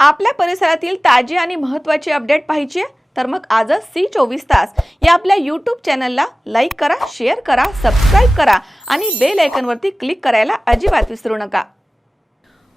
आपल्या परिसरातील ताजी आणि महत्त्वाची अपडेट पाहिजे तर मग आजच सी चोवीस तास या आपल्या यूट्यूब चॅनलला लाईक करा शेअर करा सबस्क्राईब करा आणि बेल आयकनवरती क्लिक करायला अजिबात विसरू नका.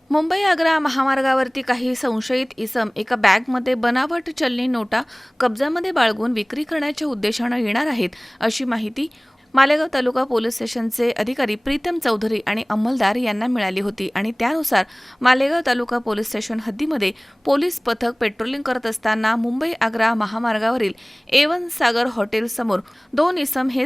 मुंबई आग्रा महामार्गावरती काही संशयित इसम एका बॅगमध्ये बनावट चलनी नोटा कब्जामध्ये बाळगून विक्री करण्याच्या उद्देशानं येणार आहेत अशी माहिती मालेगाव तालुका पोलीस स्टेशनचे अधिकारी प्रीतम चौधरी आणि अंमलदार यांना मिळाली होती आणि त्यानुसार मालेगाव तालुका पोलीस स्टेशन हद्दीमध्ये पोलीस पथक पेट्रोलिंग करत असताना मुंबई आग्रा महामार्गावरील एवन सागर हॉटेल समोर दोन इसम हे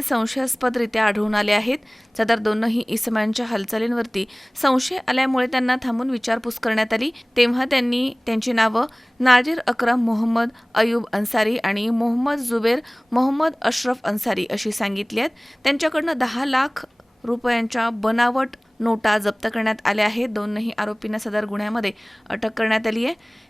संशयास्पदरित्या आढळून आले आहेत. सदर दोनही इसमांच्या हालचालींवरती संशय आल्यामुळे त्यांना थांबून विचारपूस करण्यात आली. तेव्हा त्यांनी त्यांची नावं नाजीर अक्रम मोहम्मद अयूब अन्सारी आणि मोहम्मद जुबेर मोहम्मद अशरफ अन्सारी अशी सांगितली आहेत. त्यांच्याकडनं दहा लाख रुपयांच्या बनावट नोटा जप्त करण्यात आल्या आहेत. दोनही आरोपींना सदर गुन्ह्यामध्ये अटक करण्यात आली आहे.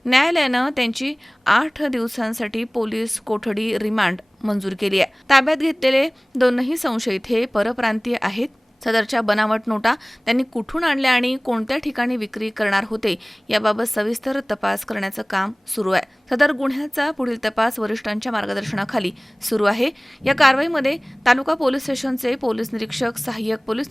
न्यायालयानं त्यांची आठ दिवसांसाठी पोलीस कोठडी रिमांड मंजूर केली आहे. ताब्यात घेतलेले दोनही संशयित हे परप्रांतीय आहेत. सदरच्या बनावट नोटा त्यांनी कुठून आणल्या आणि कोणत्या ठिकाणी विक्री करणार होते याबाबत सविस्तर तपास करण्याचं काम सुरू आहे. सदर गुन्ह्याचा पुढील तपास वरिष्ठांच्या मार्गदर्शनाखाली सुरू आहे. या कारवाईमध्ये तालुका पोलीस स्टेशनचे पोलीस निरीक्षक सहाय्यक पोलीस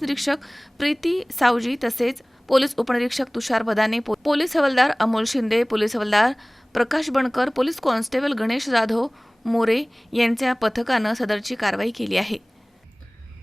निरीक्षक प्रीती सावजी तसेच पोलीस उपनिरीक्षक तुषार बदाने पोलीस हवालदार अमोल शिंदे पोलीस हवालदार प्रकाश बणकर पोलीस कॉन्स्टेबल गणेश जाधव मोरे यांच्या पथकानं सदरची कारवाई केली आहे.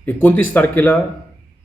एकोणतीस तारखेला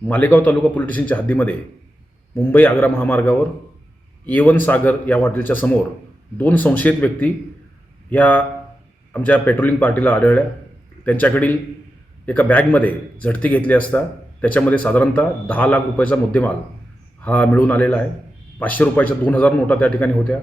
मालेगाव तालुका पोलीस स्टेशनच्या हद्दीमध्ये मुंबई आग्रा महामार्गावर एवन सागर या हॉटेलच्या समोर दोन संशयित व्यक्ती या आमच्या पेट्रोलिंग पार्टीला आढळल्या. त्यांच्याकडील एका बॅगमध्ये झडती घेतली असता त्याच्यामध्ये साधारणतः दहा लाख रुपयाचा मुद्देमाल हा मिळून आलेला आहे. पाचशे रुपयाच्या दोन हजार नोटा त्या ठिकाणी होत्या.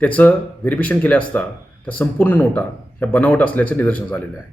त्याचं व्हेरिफिकेशन केल्या असता त्या संपूर्ण नोटा ह्या बनावट असल्याचे निदर्शन झालेले आहे.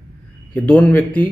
हे दोन व्यक्ती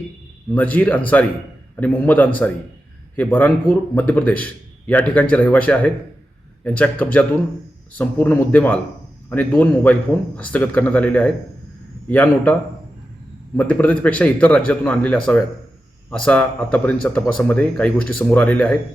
नजीर अन्सारी आणि मोहम्मद अन्सारी हे बरानपूर मध्य प्रदेश या ठिकाणचे रहिवासी आहेत. यांच्या कब्जातून संपूर्ण मुद्देमाल आणि दोन मोबाईल फोन हस्तगत करण्यात आलेले आहेत. या नोटा मध्य प्रदेशपेक्षा इतर राज्यातून आणलेल्या असाव्यात असा आतापर्यंतच्या तपासामध्ये काही गोष्टी समोर आलेल्या आहेत.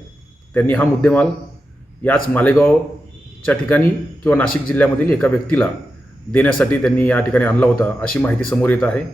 त्यांनी हा मुद्देमाल याच मालेगावच्या ठिकाणी किंवा नाशिक जिल्ह्यामधील एका व्यक्तीला देण्यासाठी त्यांनी या ठिकाणी आणला होता अशी माहिती समोर येत आहे.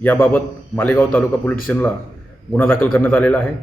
याबाबत मालेगाव तालुका पोलीस स्टेशनला गुन्हा दाखल करण्यात आलेला आहे.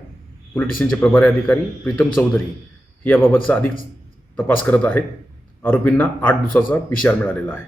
पोलीस स्टेशनचे प्रभारी अधिकारी प्रीतम चौधरी हे याबाबतचा अधिक तपास करत आहेत. आरोपींना आठ दिवसाचा पी मिळालेला आहे.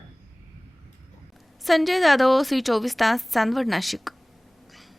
संजय जाधव सी चोवीस तास चांदवड नाशिक.